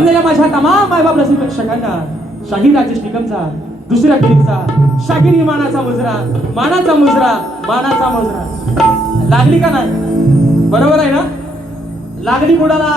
जमलेल्या माझ्या तमाम मायबाप रसिक प्रेक्षकांना शाहीर राजेश निगमचा दुसऱ्या फिल्मचा शाहीर मानाचा मुजरा मानाचा मुजरा मानाचा मुजरा. लागली का नाही? बरोबर आहे ना? लागली कुणाला?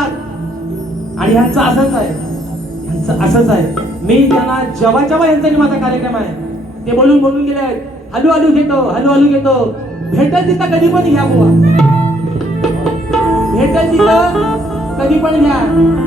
आणि ह्यांचं असंच आहे. ह्यांचं असंच आहे. मी त्यांना जेव्हा जेव्हा यांचा माझा कार्यक्रम आहे ते बोलून बोलून गेले आहेत. हलू हलू घेतो हलू हलू घेतो. भेटल तिथं कधी पण घ्या बुवा. भेटल तिथं कधी पण घ्या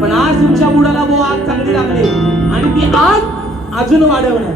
पण आज तुमच्या बुडाला वो आग चांगली लागली. आणि ती आग अजून वाढवणार.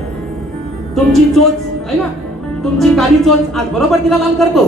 तुमची चोच आहे ना? तुमची काली चोच आज बरोबर तिला लाल करतो.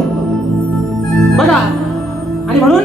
बघा. आणि म्हणून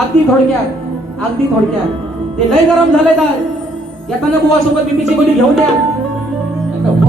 अगदी थोडक्यात अगदी थोडक्यात ते लय गरम झालंय का येताना बुवा सोबत बीपीची गोळी घेऊन द्या.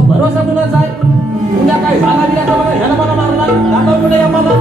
भरोसा तुला साहेब उद्या काय झाला तर मला ह्याला मला मारला दाखव कुठे आम्हाला.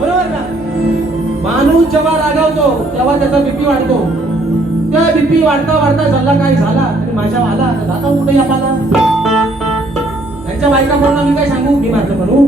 बरोबर ना माणूस जेव्हा रागावतो तेव्हा त्याचा बीपी वाढतो. त्या बीपी वाढता वाढता झाला काय झाला? आणि माझ्या आला दादा कुठे या पाला त्यांच्या बायका म्हणून मी काय सांगू? मी माझं म्हणू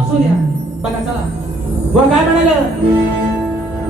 असू द्या. बघा चला. काय म्हणाल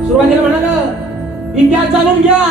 सुरुवातीला म्हणाल इतिहास जाणून घ्या.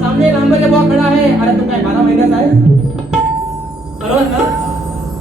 सामने लांबले बुवा खडा आहे. अरे तू काय बारा महिन्याचा आहे? बरोबर ना?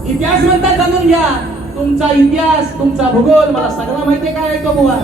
इतिहास म्हणतात जाणून घ्या. तुमचा इतिहास तुमचा भूगोल मला सगळा माहितीये काय आहे बुवा?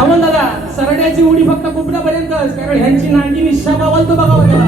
अमोल दादा सरड्याची उडी फक्त कुपड्यापर्यंतच कारण ह्यांची नांगी निशा बावलतो बघा त्याला.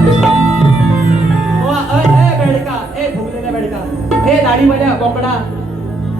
ए बेडका ए फुगलेल्या बेडका. हे दाढीवाल्या बोकडा.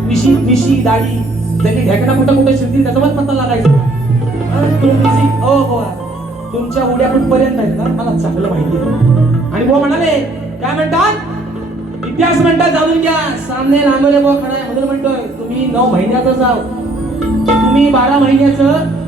मिशी मिशी दाढी. त्यांनी ढेकणा कुठं कुठं शिरतील त्याचा पण पत्ता लागायचा. अं, हो. तुमच्या उड्या कुठपर्यंत आहेत ना मला चांगलं माहिती आहे. आणि बुवा म्हणाले काय म्हणतात? इतिहास म्हणतात जाणून घ्या. सामने लांबले बुवा खडा म्हणून म्हणतोय तुम्ही नऊ महिन्याचं जाव तुम्ही बारा महिन्याचं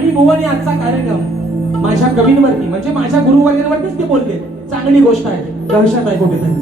आणि बुवाने आजचा कार्यक्रम माझ्या कवींवरती म्हणजे माझ्या गुरुवर्गांवरतीच ते बोलते चांगली गोष्ट आहे. दहशत आहे कुठेतरी.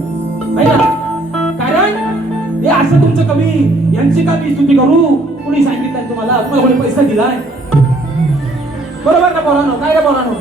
ना? कारण हे असं तुमचं कवी यांची का मी स्तुती करू? कुणी सांगितलं तुम्हाला? तुम्हाला कोणी पैसा दिलाय? बरोबर ना पोरानो? काय रे पोरानो?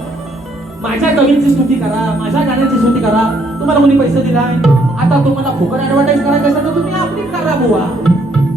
माझ्या कवींची स्तुती करा माझ्या गाण्याची स्तुती करा. तुम्हाला कोणी पैसे दिलाय? आता तुम्हाला फुकट ऍडव्हर्टाईज करायचं असेल तर तुम्ही आपली करा बुवा.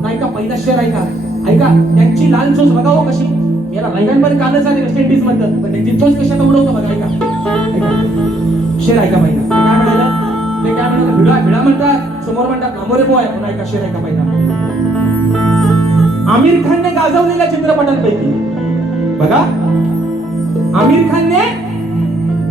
नाही का? पहिला शेअर ऐका ऐका त्यांची लाल चोच बघा हो कशी. याला रैगनपर्यंत कालच आले वेस्ट इंडिज मधलं पण त्यांची चोच कशा उडवतो बघा ऐका. शेर ऐका पहिला काय म्हणाला? ते काय म्हणाला? भिडा भिडा म्हणतात. समोर म्हणतात अमोरे बॉय पण ऐका शेर ऐका पहिला आमिर खानने गाजवलेल्या चित्रपटांपैकी बघा. आमिर खानने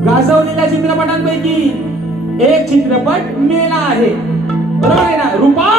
गाजवलेल्या चित्रपटांपैकी एक चित्रपट मेला आहे. बरोबर आहे ना? रुपा!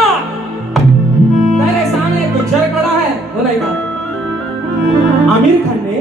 नाही सांग पिक्चर कडा आहे. हो नाही का? आमिर खानने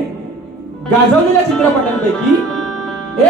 गाजवलेल्या चित्रपटांपैकी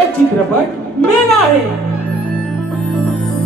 एक चित्रपट मेन आहे.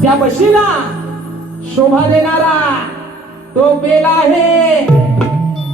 त्या बशीला शोभा देणारा तो बेला आहे.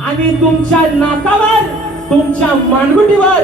आणि तुमच्या नाकावर तुमच्या मानगुटीवर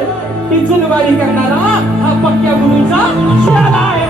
टिचुलवारी करणारा हा पक्क्या गुरुचा शाला आहे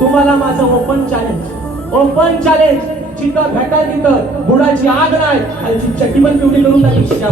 तुम्हाला माझं ओपन चॅलेंज ओपन चॅलेंज जिथं भेटाल तिथं बुडाची आग नाही खालची चड्डी पण पिवडी करून टाकली शिका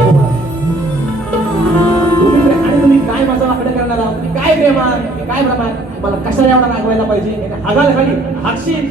तुम्ही आणि तुम्ही काय माझा आकडे करणार आहात? तुम्ही काय प्रेमान काय प्रमाण मला कशा एवढा रागवायला पाहिजे? हागाल खाली हाकशील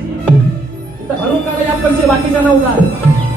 तिथं हरून काढा या पैसे बाकीच्या नव्हता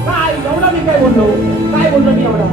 काय एवढा मी काय बोललो? काय बोललो मी एवढा?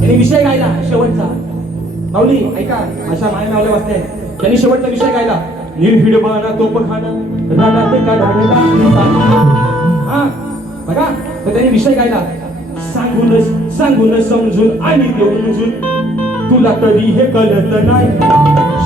त्याने विषय गायला शेवटचा. माऊली ऐका अशा माय नावले वाचते. त्यांनी शेवटचा विषय गायला. निर्भिडपणा तोप खाणं रणात काढायला हा. बघा तर त्यांनी विषय गायला सांगून सांगून समजून आणि देऊन तुला तरी हे कळत नाही.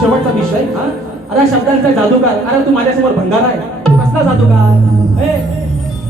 शेवटचा विषय हा. अरे शब्दांचा जादूगार. अरे तू माझ्यासमोर भंगार आहे. कसला जादूगार? ए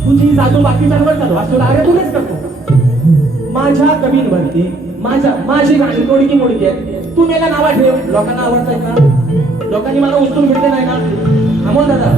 तुझी जादू बाकीच्यांवर चालू असतो अरे तुलाच करतो. माझ्या कवींवरती माझ्या माझी गाणी तोडकी मोडकी आहे तू मेला नावा ठेव. लोकांना आवडताय का? लोकांनी मला उचलून घेतले नाही ना अमोल दादा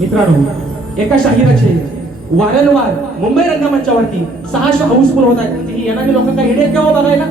मित्रांनो एका शाहिराचे वारंवार मुंबई रंगमंचावरती सहाशे हाऊसफुल होत आहेत. म्हणजे येणारी लोक काय हिडे केव्हा हो बघायला?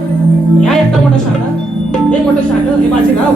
या एकटा मोठा शाणा हे मोठं शाणं हे माझे गाव.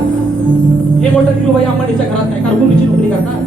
हे मोठं तिरुबाई अंबानीच्या घरात काय कारकुनीची नोकरी करतात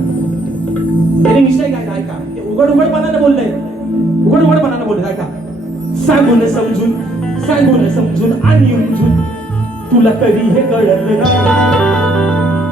त्याने विषय काय ऐका? ते उघड उघडपणाने बोलले. उघड उघडपणाने बोलत ऐका. सांगून समजून सांगून समजून आणि उमजून तुला कधी हे कळलं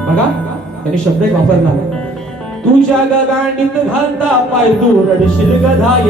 बघा त्यांनी शब्द एक वापरला. तुझ्या गगांडीत घालता पाय तू रडशील गधाय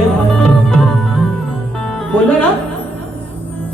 बोललं ना?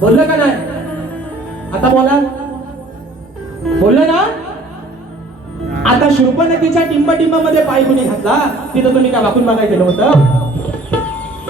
बोललं का नाही? आता बोला. बोललं ना? आता शूर्पणखीच्या टिंब टिंबामध्ये पाय कुणी घातला. तिथं तुम्ही का वाकून बघायला गेलं होतं?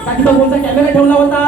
का तिथं कोणता कॅमेरा ठेवला होता?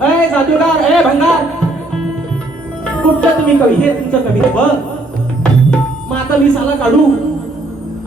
अय जादूगार ए भंगार. कुठं तुम्ही कवी? हे तुमचं कवी बघ. मग आता मी साला काढू.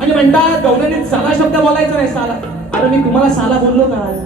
आणि म्हणतात गौरवनीत साला शब्द बोलायचा नाही साला अरे मी तुम्हाला साला बोललो काय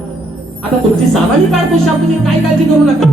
आता तुमची साला मी काढतो शब्द तुम्ही काय काळजी करू नका.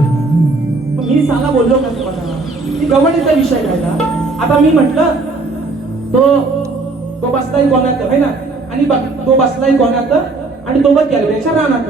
मी साला बोललो का तुम्हाला? ती गवणीचा विषय घ्यायला आता मी म्हटलं तो तो बसलाय कोणात आहे ना? आणि बघ- तो बसलाय कोणात आणि तो बघ याच्या रानात.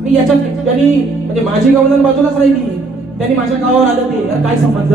मी याच्या त्यांनी म्हणजे माझी गवलन बाजूलाच राहिली. त्यांनी माझ्या गावावर आलं ते. काय संबंध?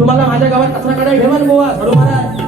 तुम्हाला माझ्या गावात कचरा काढायला ठेवा गोवा झाडू मारा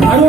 मला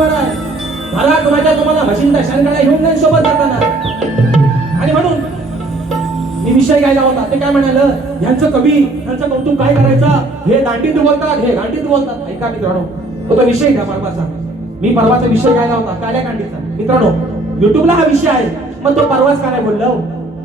मारा माझ्या तुम्हाला म्हशींचा शान घेऊन नाही सोबत जाताना. आणि म्हणून मी विषय घ्यायला होता. ते काय म्हणालं? ह्यांचं कवी ह्यांचं कौतुक काय करायचं? हे दांडीत बोलतात हे गांडीत बोलतात ऐका मित्रांनो तो तो विषय घ्या परवाचा. मी परवाचा विषय घ्यायला होता काल्या कांडीचा. मित्रांनो युट्यूबला हा विषय आहे. मग तो परवाच काय बोललो.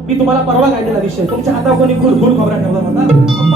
मी तुम्हाला परवा गायलेला विषय. तुमच्या हातावर कोणी गुल गुल खबरा ठेवला होता?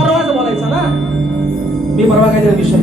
परवाच बोलायचा ना? मी परवा गायलेला विषय.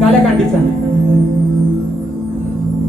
काल्या कांडीचा.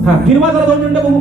हा फिरवा जरा दोन मिनिटं बघू.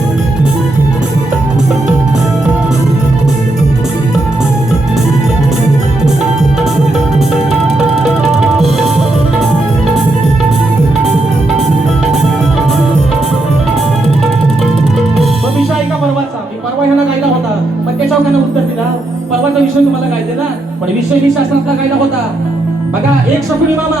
शकुनी मामा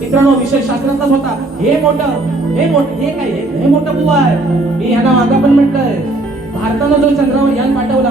मित्रांनो विषय शास्त्रातलाच होता. हे मोठं हे मोठं हे काय हे मोठं बुवा आहे. मी ह्याला मागा पण म्हटलंय. भारतानं जो चंद्रावर यान पाठवला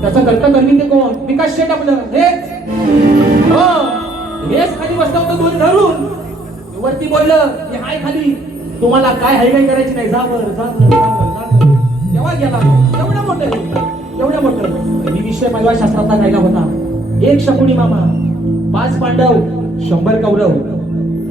त्याचा कर्ता कमी ते कोण? विकास शेट आपलं हेच. हो हेच खाली बसलं होतं दोन धरून. वरती बोललं की हाय खाली तुम्हाला काय हाय काय करायची नाही जावर जावर जावर जावर तेव्हा गेला एवढं मोठं एवढं मोठं. मी विषय माझ्या शास्त्राचा राहिला होता. एक शकुनी मामा पाच पांडव शंभर कौरव.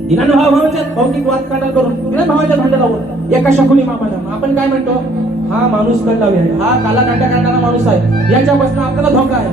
दिनानं भावाच्या भौतिक वाद काढा करून तिला भावाच्या भांडण लावून एका शकुनी मामाला मग आपण काय म्हणतो? हा माणूस कंडावी आहे. हा कालाकांडा काढणारा माणूस आहे. याच्यापासून आपल्याला धोका आहे.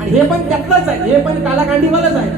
आणि हे पण त्यातलंच आहे. हे पण कालाकांडीवालच आहे.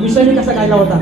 विषय मी कसा गायला होता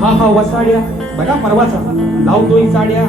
हा हा वसाड्या. बघा परवाचा. लावतोय साड्या.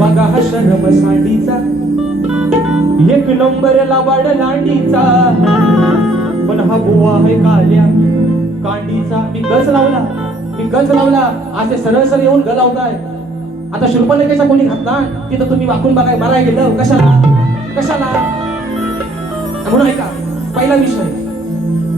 बघा हा शरम साडीचा एक नंबर लावाड लांडीचा. पण हा गोवा आहे काल्या कांडीचा मी गज लावला. मी गज लावला. असे सरळ सरळ येऊन ग लावताय. आता शुल्पलेखेचा कोणी घातला? तिथं तुम्ही वाकून बघाय बघाय गेलं. कशाला? कशाला? म्हणून ऐका. पहिला विषय.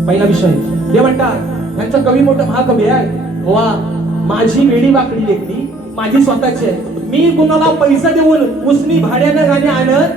पहिला विषय. ते म्हणतात यांचं कवी मोठं महाकवी आहे. वा माझी वेळी वाकडी लेखली माझी स्वतःची आहे. मी कुणाला पैसा देऊन उसनी भाड्यानं गाणी आणत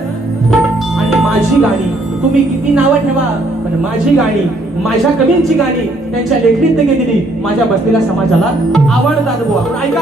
आणि माझी गाणी तुम्ही किती नावं ठेवा पण माझी गाणी माझ्या कवींची गाणी त्यांच्या लेखणीत गेलेली दिली. माझ्या बसलेल्या समाजाला आवडतात बुवा पण ऐका.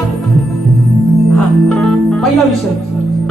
हा पहिला विषय.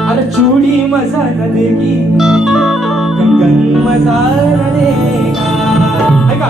अरे चुडी मजा न देगी कंगन मजा ऐका.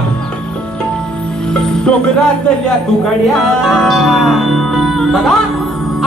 डोंगरातल्या तुगड्या. बघा.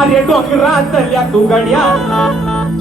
अरे डोंगरातल्या तुगड्या.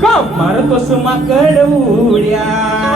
का मारतोस माकड उड्या?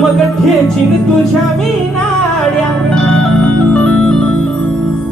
मग ठेचीन तुझ्या मी नाड्या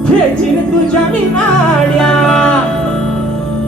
ठेचीन तुझ्या मी नाड्या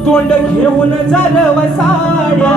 तोंड घेऊन झालं वसाड्या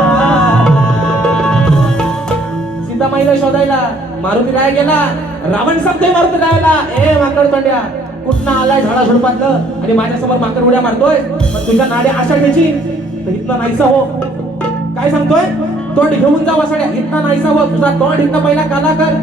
सीतामाईला शोधायला मारुती राय गेला. रावण सांगतोय मारुती रायला ए माकड तोंड्या कुठनं आलाय झाडा झुडपातलं? आणि माझ्यासमोर माकड उड्या मारतोय? पण तुझ्या नाड्या अशा घ्यायची तर इथलं नाहीसा हो. काय सांगतोय? तोंड घेऊन जा वसाड्या. इतना नाहीसा हो तुझा तोंड इथं पहिला काला कर.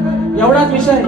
एवढाच विषय.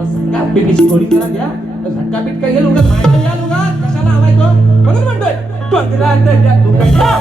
जरा पिटीची थोडी करा द्या. झटकापीट काय गेल उगाच. माहिती कशाला हवाय तो? म्हणून म्हणतोय टोकरात त्या तुकड्या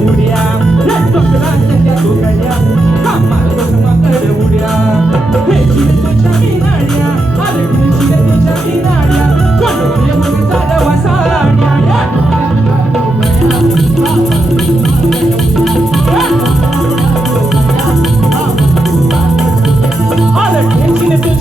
उड्या. रे टोकरात तुकड्या कामाला माकड उड्या. हे तुझ्या नाड्या तुझ्या नाड्या कोण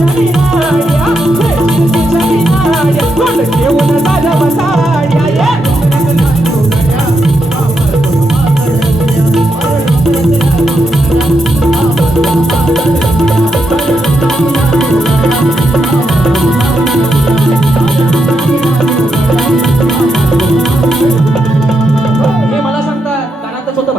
चिरे तुझ्या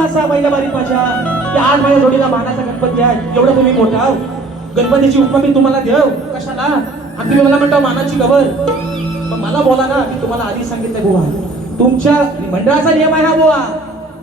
मी असा पहिल्या बारीक माझ्या. की आज माझ्या जोडीला मानाचा गणपती आहे. एवढं तुम्ही मोठा गणपतीची उपमा मी तुम्हाला देव. कशाला? आणि तुम्ही मला म्हणता मानाची गबर पण मला बोला ना मी तुम्हाला आधी सांगितलं बुवा. तुमच्या मंडळाचा नियम आहे हा बुवा.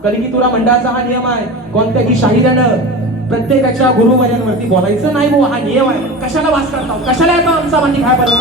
कलिकितुरा मंडळाचा हा नियम आहे. कोणत्याही शाहिरानं प्रत्येकाच्या गुरुवर्यांवरती बोलायचं नाही बुवा हा नियम आहे. कशाला वास करता कशाला येतो आमचा म्हणजे काय बरं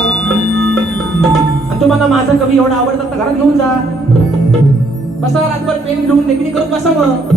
आणि तुम्हाला माझं कवी एवढा आवडतात तर घरात घेऊन जा. बसा रातभर पेन घेऊन नेकणी करून बसा मग?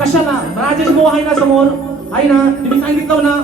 कशाला? राजेश भाऊ आहे ना समोर? आहे ना? तुम्ही सांगितलं ना?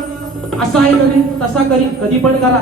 असं आहे कधी? तसा करी. कधी पण करा.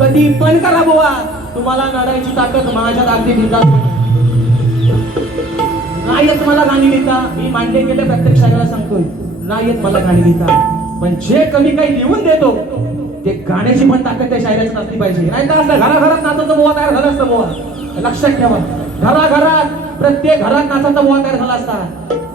कधी पण करा बुवा. तुम्हाला लढायची ताकद माझ्या लागते दिवसात नाही येत मला गाणी लिहिता. मी मांडले गेले प्रत्येक शाळेला सांगतोय. नाही येत मला गाणी लिहिता. पण जे कमी काही लिहून देतो ते गाण्याची पण ताकद त्या शायराची नसली पाहिजे. नाही तर असं घराघरात नाचायचं बोवा तयार झालं असतं बोवा. लक्षात ठेवा. घराघरात प्रत्येक घरात नाचाचा मोहा झाला असता.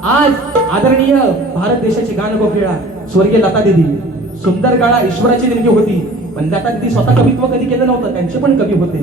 आज आदरणीय भारत देशाची गान गोपिळा स्वर्गीय लता दिदी सुंदर काळा ईश्वराची देणगी होती पण लता दिदी स्वतः कवित्व कधी केलं नव्हतं त्यांचे पण कवी होते.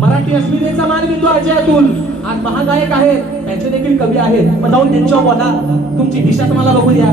मराठी अस्मितेचा मानबिंदू अजय अतुल आज महागायक आहेत त्यांचे देखील कवी आहेत. मग जाऊन त्यांच्या बोला. तुमची दिशा तुम्हाला बघू द्या.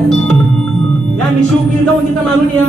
या निशू पीर जाऊन तिथं मारून या.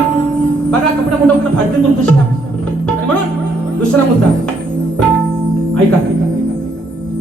बघा कपडे मोठं मोठं फाडते तुमचं म्हणून दुसरा मुद्दा. ऐका.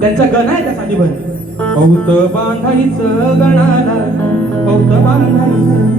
त्यांचा गण आहे त्या साधीवर पौत बांधायचं गणाला पौत बांधायचं.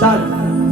चाल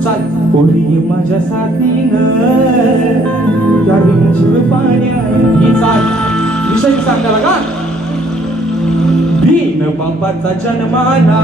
चाल. कोणी माझ्या साथीनं विंचूर पाण्या ही चाल. विषय सांगायला का? भीन बापाचा जन्माला.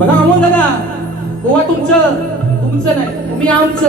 बघा अमोल दादा गोवा तुमचं तुमचं नाही तुम्ही आमचं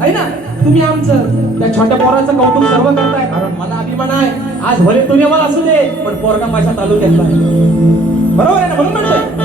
आहे ना? तुम्ही आमचं त्या छोट्या पोराचं कौतुक सर्व करताय. कारण मला अभिमान आहे. आज भले तुम्ही मला असू दे पण पोरगा माझ्या तालुक्यातला बरोबर आहे ना? म्हणून म्हणतोय.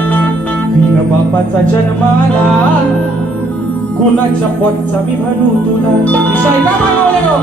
बापाचा जन्माला कुणाच्या पोटचा मी म्हणू तुला? विषय का मानवले नो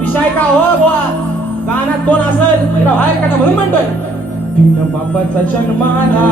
विषय का हो बुवा? कानात कोण असेल बाहेर काढा. म्हणून म्हणतोय. बिन बापाचा जन्माला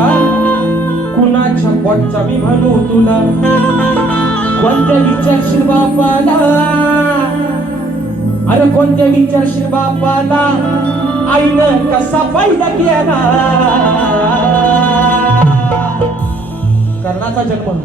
कुणाच्या पोटचा मी म्हणू तुला? कोणत्या विचारशील बापाला? अरे कोणत्या विचारशील बापाला? आईनं कसा फायदा केला? कर्णाचा जन्म.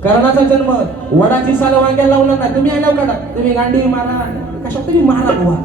कर्णाचा जन्म. वडाची साल वांग्याला लावणार नाही तुम्ही आल्याव काढा तुम्ही गांडी मारा. कशात तुम्ही मारा बुवा?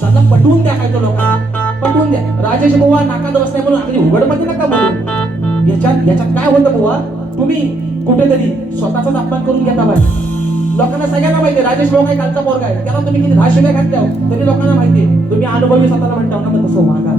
सध्या पटवून द्या काय तो लोक पटवून द्या. राजेश बुवा नाकात बसलाय म्हणून आम्ही उघडमध्ये नका बोलू. याच्यात याच्यात काय होतं बुवा? तुम्ही कुठेतरी स्वतःचाच अपमान करून घेता पाहिजे लोकांना सगळ्यांना माहिती आहे राजेश भाऊ काय कालचा पोरगा आहे. त्याला तुम्ही किती दहा शिव्या घातल्या हो, तरी लोकांना माहिती आहे. तुम्ही अनुभवी स्वतःला म्हणता ना तसं वागा.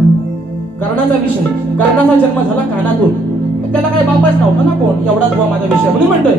कर्णाचा विषय कर्णाचा जन्म झाला कानातून. त्याला काय बापाच नव्हता ना कोण? एवढाच बा माझा विषय. म्हणून म्हणतोय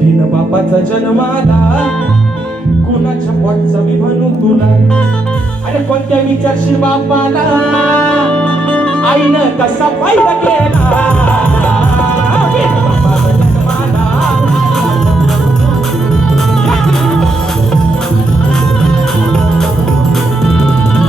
भिन बापाचा जन्माला कुणाच्या पोटचा मी म्हणू तुला. अरे कोणत्या विचारशील बापाला? आईनं कसा फायदा केला.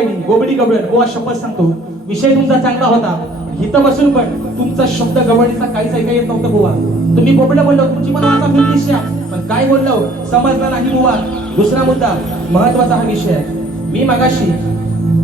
काही नाही. गोबडी गबड बुवा शपथ सांगतो. विषय तुमचा चांगला होता. इथं बसून पण तुमचा शब्द गवळणीचा काहीच ऐका येत नव्हतं बुवा. तुम्ही बोबडं बोललो तुमची पण माझा फिरलिशा पण काय बोललो? समजला नाही बुवा. दुसरा मुद्दा महत्त्वाचा हा विषय आहे. मी मगाशी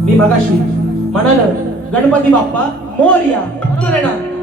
मी मगाशी म्हणाल गणपती बाप्पा मोर्या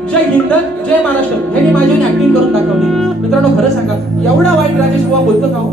जय हिंद जय महाराष्ट्र. हे मी माझी ऍक्टिंग करून दाखवली. मित्रांनो खरं सांगा एवढा वाईट राजेश बुवा बोलतो का हो?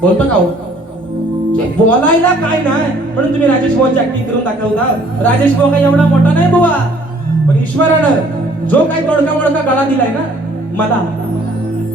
बोलतो का हो? बोलायला काय नाही. म्हणून तुम्ही राजेश भाऊची ऍक्टिंग करून दाखवता राजेश भाऊ काही एवढा मोठा नाही बुवा. पण ईश्वरानं जो काही तोडका मोडका गळा दिलाय ना मला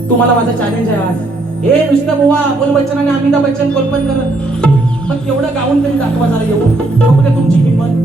तुम्हाला माझा चॅलेंज आहे आज. हे नुसतं बुवा अमोल बच्चन आणि अमिताभ बच्चन कल्पन करत पण तेवढं गाऊन तरी दाखवा झाला येऊ. बघू तुमची किंमत.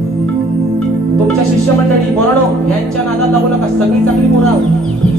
तुमच्या शिष्यमंडळी बोराडो यांच्या नादात लागू नका. सगळी चांगली बोराव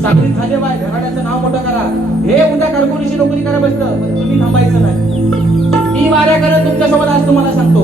चांगली झाले बाय घराण्याचं नाव मोठं करा. हे उद्या कारकुनीची नोकरी करा बसतं पण तुम्ही थांबायचं नाही. मी वाऱ्या करत तुमच्यासोबत आज तुम्हाला सांगतो.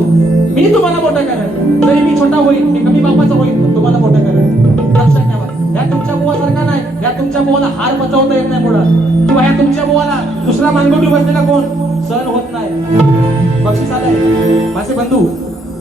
मी तुम्हाला मोठा करेन तरी मी छोटा होईल मी कमी बापाचा होईल तुम्हाला मोठा करेन लक्षात ठेवा. या तुमच्या बुवासारखा नाही या तुमच्या बुवाला हार बचावता येत नाही पुढं किंवा या तुमच्या बुवाला दुसरा मानगोटी बसलेला कोण? सहन होत नाही. बक्षीस आलंय. माझे बंधू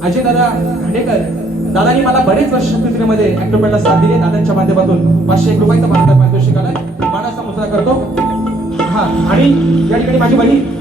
अजय दादा खांडेकर दादानी मला बरेच वर्ष एक ऍक्टोमेंटला साथ दिली दादांच्या माध्यमातून. पाचशे एक रुपयाचा भारतात पारितोषिक आलाय. मानाचा मुजरा करतो. हा आणि या ठिकाणी माझी बहीण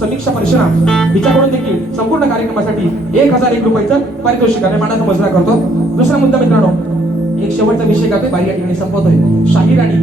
समीक्षा परशुराम हिच्याकडून देखील संपूर्ण कार्यक्रमासाठी एक हजार एक रुपयाचं पारितोषिक आहे मानाचा मुजरा करतो. दुसरा मुद्दा मित्रांनो एक शेवटचा विषय करतोय बारी या ठिकाणी संपवतोय. आणि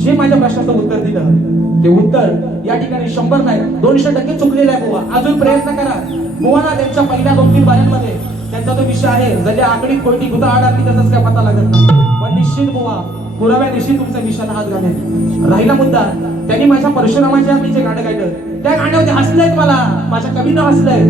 जे माझ्या प्रश्नाचं उत्तर दिलं ते उत्तर या ठिकाणी शंभर नाही दोनशे टक्के चुकलेलं आहे बुवा. अजून प्रयत्न करा. बुवाना त्यांच्या पहिल्या दोन तीन बाऱ्यांमध्ये त्यांचा तो विषय आहे जरी आकडी कोणती गुदा आडाली त्याचाच काय पता लागत नाही. पण निश्चित बुवा पुराव्या निश्चित तुमच्या विषयाला हात घालेल. राहिला मुद्दा त्यांनी माझ्या परशुरामाच्या मी जे गाणं गायलं. त्या गाण्यावरती हसलंय मला माझ्या कवीनं हसलंय.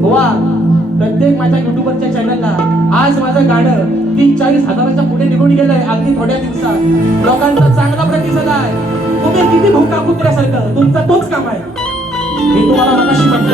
वा प्रत्येक माझ्या युट्यूबरच्या चॅनलला आज माझं गाणं तीन चाळीस हजाराच्या पुढे निघून गेलंय अगदी थोड्या दिवसात. लोकांचा चांगला प्रतिसाद आहे. तुम्ही किती भूका कुत्र्यासारखं तुमचा तोच काम आहे. मी तुम्हाला मगाशी म्हटलं.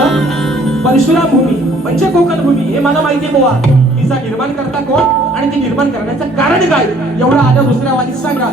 परशुराम भूमी म्हणजे कोकण भूमी हे मला माहिती बोवा. तिचा निर्माण करता कोण आणि ती निर्माण करण्याचं कारण काय? एवढं आल्या दुसऱ्या वाणीत सांगा.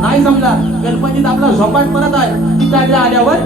नाही जमला गणपतीत आपला झोपाट परत आहे. ती त्या आल्यावर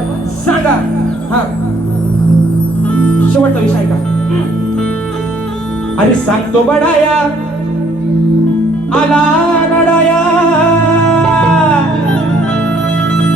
सांगा. हा. शेवटचा विषय का अरे सांगतो बडाया. आला रडाया.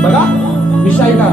बघा विषय का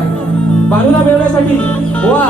बाजूला मिळवण्यासाठी बुवा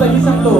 जागी सांगतो.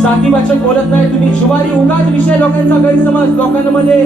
जाती भाषक बोलत नाही तुम्ही शुभारी उगाच विषय लोकांचा गैरसमज. लोकांमध्ये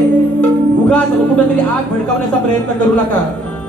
उगाच कुठेतरी आग भडकावण्याचा प्रयत्न करू नका.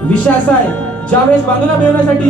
विषय असा आहे ज्यावेळेस बांधूला मिळवण्यासाठी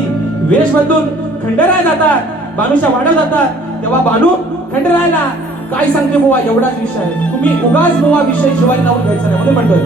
वेश बदलून खंडराय जातात बानूच्या वाड्या जातात तेव्हा बानू खंडरायला काय सांगते बुवा? एवढाच विषय आहे. तुम्ही उगाच बुवा विषय शिवाय लावून घ्यायचा नाही म्हणून म्हणतोय.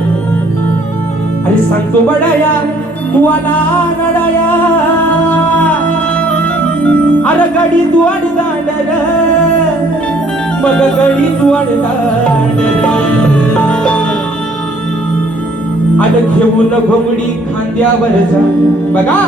आणि सांगतो बडाया तू आला नडाया. अरे गडी तू आणि मग गडी तू आणि अरे घेऊन घोंगडी खांद्यावर जा. बघा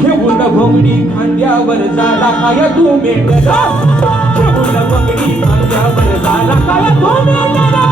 घेऊन घोंगडी खांद्यावर झाला काय तू मेंढरा. घेऊन घोंगडी खांद्यावर झाला काय तू मेंढरा.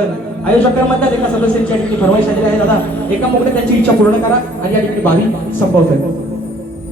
डुपर आयोजक गण एका सदस्यांची या ठिकाणी फरमाईश आलेली आहे. दादा एका मुळे त्यांची इच्छा पूर्ण करा आणि या ठिकाणी बावी संपवतोय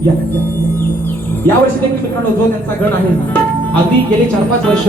या. यावर्षी देखील मित्रांनो जो त्यांचा गण आहे अगदी गेले चार पाच वर्ष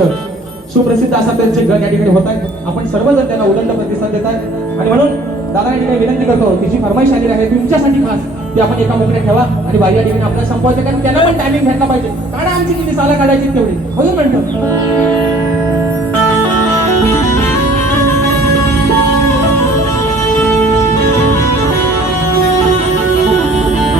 सुप्रसिद्ध असा त्यांचे गण या ठिकाणी होत आहेत. आपण सर्वजण त्यांना उदंड प्रतिसाद देत आहे आणि म्हणून दादा या ठिकाणी विनंती करतो तिची फरमाईश आलेली आहे तुमच्यासाठी खास ते आपण एका मोकळ्या ठेवा आणि बाई या ठिकाणी आपल्याला संपवायचं कारण त्यांना पण टायमिंग घ्यायला पाहिजे. कारण आमची किती साला काढायची तेवढी. म्हणून म्हणतो.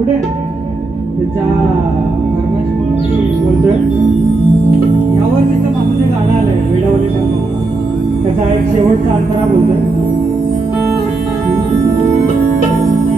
कुठे त्याच्या बोलतोय. यावर यावर्षीचं मामाचं गाणं आलंय वेडावली मामा त्याचा एक शेवटचा अंतरा बोलतोय.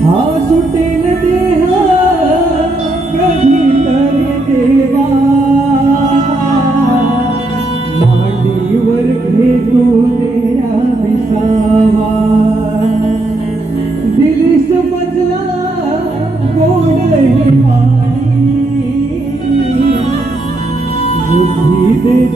हा सुटेल देह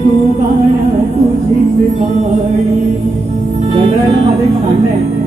बुद्धी देतो गाण्या तुझीच गाणी गणराला माझं एक सांगणं आहे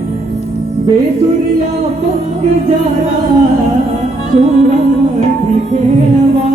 बेसुरिया पंक जरा सुरामध्ये खेळवा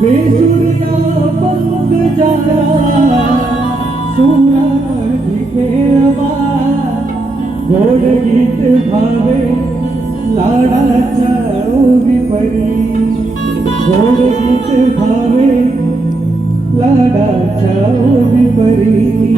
बेसुरिया पंक जरा सुरामध्ये खेळवा गोड गीत भावे लाडाच्या ओवी परी. गोड गीत भावे लाडाच्या ओवी परी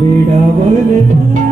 वेडावल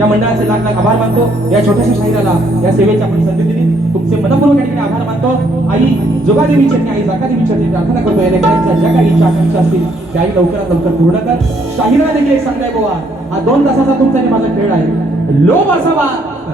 या मंडळाचे लाख लाख आभार मानतो. या छोट्याशा शाहिराला या सेवेची आपण संधी दिली तुमचे मनपूर्वक या ठिकाणी आभार मानतो. आई जोगादेवी चरणी आई जागादेवी चरणी प्रार्थना करतो या लेकरांच्या ज्या काही इच्छा आकांक्षा असतील त्या आई लवकरात लवकर पूर्ण कर. शाहिरा देखील एक सांगताय बोवा हा दोन तासाचा तुमचा आणि माझा खेळ आहे. लोभ असावा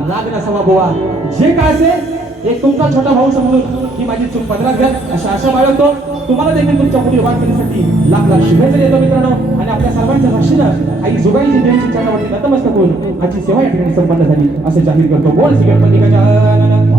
राग नसावा बोवा. जे काय असेल एक तुमचा छोटा भाऊ समजून ही माझी चूक पदरात घ्या. अशा आशा बाळगतो. तुम्हाला देखील तुमच्यापुढे पुढील करण्यासाठी लाख लाख शुभेच्छा देतो मित्रांनो. आणि आपल्या सर्वांच्या साक्षीनं आई जोगाईची देवीची चरणावरती नतमस्तक होऊन आजची सेवा या ठिकाणी संपन्न झाली. असे जाहीर करतो. बोल श्री गणपती गजानन